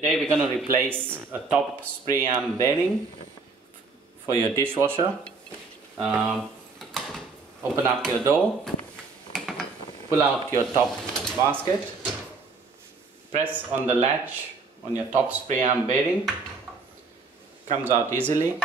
Today we're going to replace a top spray arm bearing for your dishwasher. Um, open up your door, pull out your top basket, press on the latch on your top spray arm bearing, comes out easily,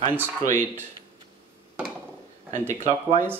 unscrew it anti-clockwise,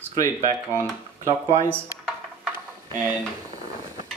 screw it back on clockwise and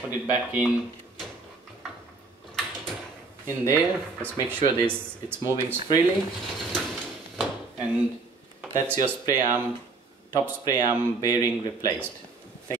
put it back in in there. Let's make sure this it's moving freely. And that's your spray arm top spray arm bearing replaced